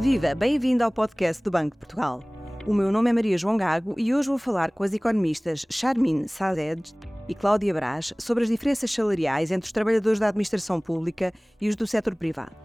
Viva, bem-vindo ao podcast do Banco de Portugal. O meu nome é Maria João Gago e hoje vou falar com as economistas Charmine Sazed e Cláudia Brás sobre as diferenças salariais entre os trabalhadores da administração pública e os do setor privado.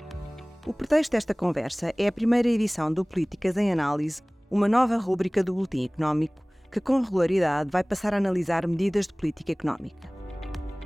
O pretexto desta conversa é a primeira edição do Políticas em Análise, uma nova rúbrica do Boletim Económico que com regularidade vai passar a analisar medidas de política económica.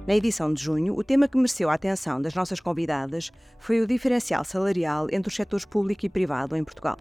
Na edição de junho, o tema que mereceu a atenção das nossas convidadas foi o diferencial salarial entre os setores público e privado em Portugal.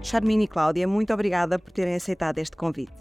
Charmine e Cláudia, muito obrigada por terem aceitado este convite.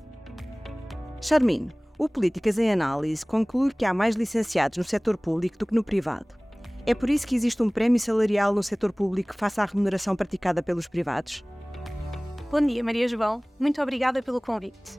Charmine, o Políticas em Análise conclui que há mais licenciados no setor público do que no privado. É por isso que existe um prémio salarial no setor público face à remuneração praticada pelos privados? Bom dia, Maria João. Muito obrigada pelo convite.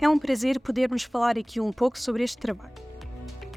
É um prazer podermos falar aqui um pouco sobre este trabalho.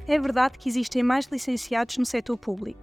É verdade que existem mais licenciados no setor público.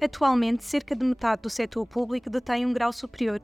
Atualmente, cerca de metade do setor público detém um grau superior,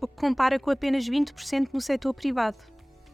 o que compara com apenas 20% no setor privado.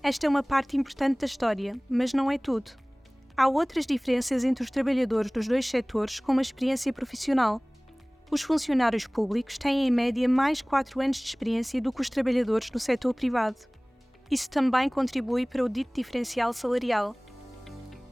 Esta é uma parte importante da história, mas não é tudo. Há outras diferenças entre os trabalhadores dos dois setores com uma experiência profissional. Os funcionários públicos têm em média mais 4 anos de experiência do que os trabalhadores do setor privado. Isso também contribui para o dito diferencial salarial.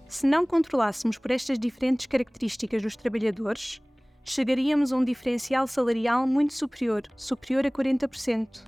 Se não controlássemos por estas diferentes características dos trabalhadores, chegaríamos a um diferencial salarial muito superior, superior a 40%.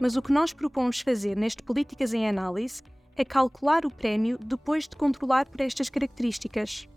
Mas o que nós propomos fazer neste Políticas em Análise é calcular o prémio depois de controlar por estas características.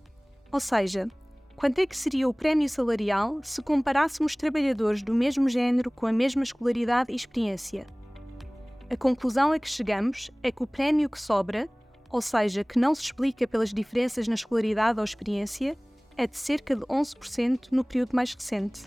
Ou seja, quanto é que seria o prémio salarial se comparássemos trabalhadores do mesmo género com a mesma escolaridade e experiência? A conclusão a que chegamos é que o prémio que sobra, ou seja, que não se explica pelas diferenças na escolaridade ou experiência, é de cerca de 11% no período mais recente.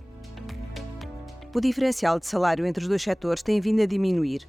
O diferencial de salário entre os dois setores tem vindo a diminuir,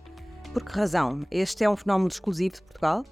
por que razão? Este é um fenómeno exclusivo de Portugal?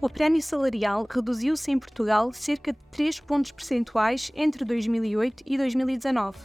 O prémio salarial reduziu-se em Portugal cerca de 3 pontos percentuais entre 2008 e 2019.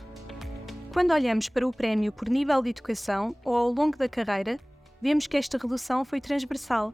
Quando olhamos para o prémio por nível de educação ou ao longo da carreira, vemos que esta redução foi transversal.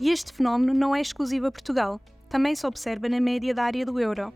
E este fenómeno não é exclusivo a Portugal, também se observa na média da área do euro.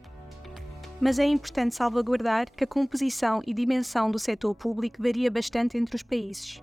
Mas é importante salvaguardar que a composição e dimensão do setor público varia bastante entre os países.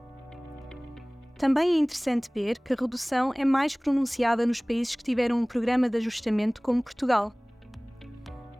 Também é interessante ver que a redução é mais pronunciada nos países que tiveram um programa de ajustamento, como Portugal.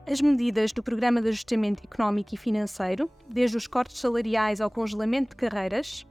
As medidas do Programa de Ajustamento Económico e Financeiro, desde os cortes salariais ao congelamento de carreiras,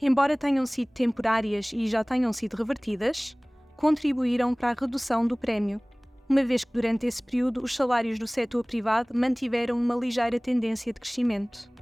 embora tenham sido temporárias e já tenham sido revertidas, contribuíram para a redução do prémio, uma vez que durante esse período os salários do setor privado mantiveram uma ligeira tendência de crescimento.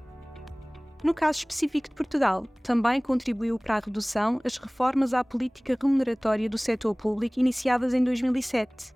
No caso específico de Portugal, também contribuiu para a redução as reformas à política remuneratória do setor público iniciadas em 2007,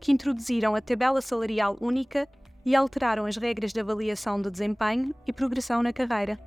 que introduziram a tabela salarial única e alteraram as regras de avaliação de desempenho e progressão na carreira.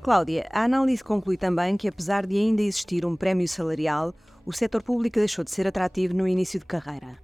Cláudia, a análise conclui também que, apesar de ainda existir um prémio salarial, o setor público deixou de ser atrativo no início de carreira.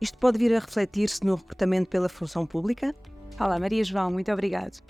Isto pode vir a refletir-se no recrutamento pela função pública? Olá, Maria João, muito obrigado.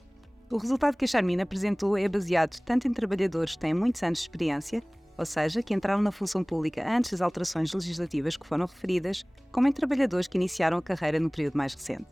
O resultado que a Charmina apresentou é baseado tanto em trabalhadores que têm muitos anos de experiência, ou seja, que entraram na função pública antes das alterações legislativas que foram referidas, como em trabalhadores que iniciaram a carreira no período mais recente.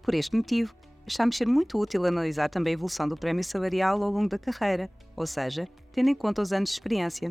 Por este motivo, achamos ser muito útil analisar também a evolução do prémio salarial ao longo da carreira, ou seja, tendo em conta os anos de experiência.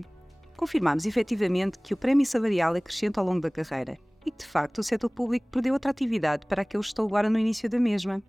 Confirmamos efetivamente que o prémio salarial é crescente ao longo da carreira e que, de facto, o setor público perdeu atratividade para aqueles que estão agora no início da mesma.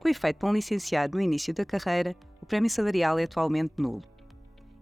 Com efeito para um licenciado no início da carreira, o prémio salarial é atualmente nulo.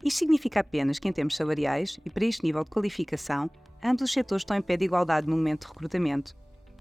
Isto significa apenas que, em termos salariais e para este nível de qualificação, ambos os setores estão em pé de igualdade no momento de recrutamento.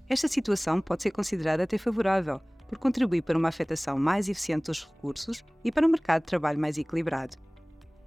Esta situação pode ser considerada até favorável, por contribuir para uma afetação mais eficiente dos recursos e para um mercado de trabalho mais equilibrado.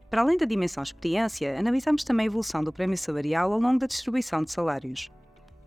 Para além da dimensão experiência, analisamos também a evolução do prémio salarial ao longo da distribuição de salários.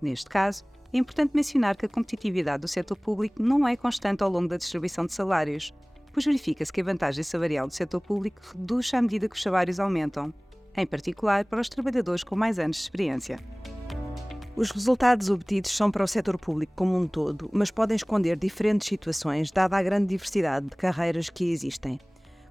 Neste caso, é importante mencionar que a competitividade do setor público não é constante ao longo da distribuição de salários, pois verifica-se que a vantagem salarial do setor público reduz à medida que os salários aumentam, em particular para os trabalhadores com mais anos de experiência. Os resultados obtidos são para o setor público como um todo, mas podem esconder diferentes situações, dada a grande diversidade de carreiras que existem.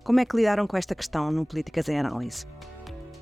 Como é que lidaram com esta questão no Políticas em Análise?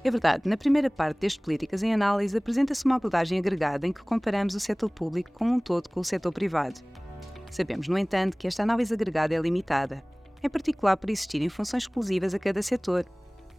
É verdade, na primeira parte deste Políticas em Análise apresenta-se uma abordagem agregada em que comparamos o setor público como um todo com o setor privado. Sabemos, no entanto, que esta análise agregada é limitada em particular por existirem funções exclusivas a cada setor.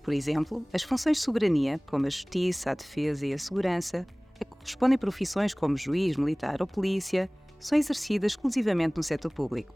Por exemplo, as funções de soberania, como a justiça, a defesa e a segurança, a que correspondem profissões como juiz, militar ou polícia, são exercidas exclusivamente no setor público.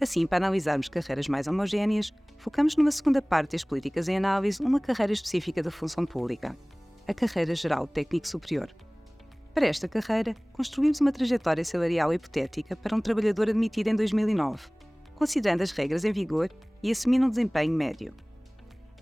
Assim, para analisarmos carreiras mais homogéneas, focamos numa segunda parte das políticas em análise uma carreira específica da função pública, a carreira geral técnico superior. Para esta carreira, construímos uma trajetória salarial hipotética para um trabalhador admitido em 2009, considerando as regras em vigor e assumindo um desempenho médio.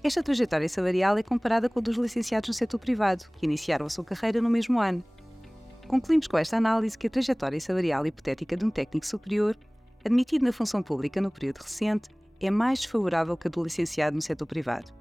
Esta trajetória salarial é comparada com a dos licenciados no setor privado, que iniciaram a sua carreira no mesmo ano. Concluímos com esta análise que a trajetória salarial hipotética de um técnico superior, admitido na função pública no período recente, é mais desfavorável que a do licenciado no setor privado.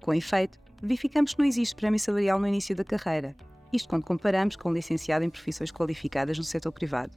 Com efeito, verificamos que não existe prémio salarial no início da carreira, isto quando comparamos com o licenciado em profissões qualificadas no setor privado.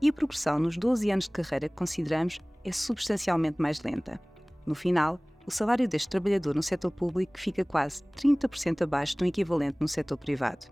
E a progressão nos 12 anos de carreira que consideramos é substancialmente mais lenta. No final, o salário deste trabalhador no setor público fica quase 30% abaixo do equivalente no setor privado.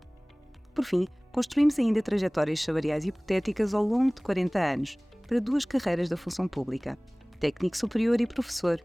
Por fim, construímos ainda trajetórias salariais hipotéticas ao longo de 40 anos para duas carreiras da função pública, técnico superior e professor,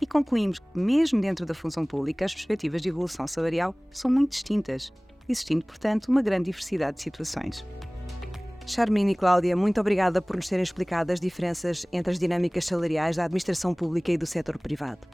e concluímos que, mesmo dentro da função pública, as perspectivas de evolução salarial são muito distintas, existindo, portanto, uma grande diversidade de situações. Charmine e Cláudia, muito obrigada por nos terem explicado as diferenças entre as dinâmicas salariais da administração pública e do setor privado.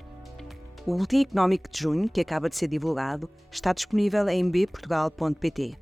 O Boletim Económico de Junho, que acaba de ser divulgado, está disponível em bportugal.pt.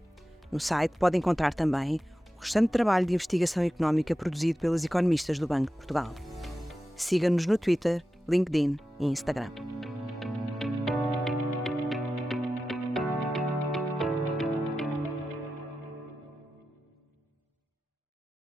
No site pode encontrar também o restante trabalho de investigação económica produzido pelos economistas do Banco de Portugal. Siga-nos no Twitter, LinkedIn e Instagram.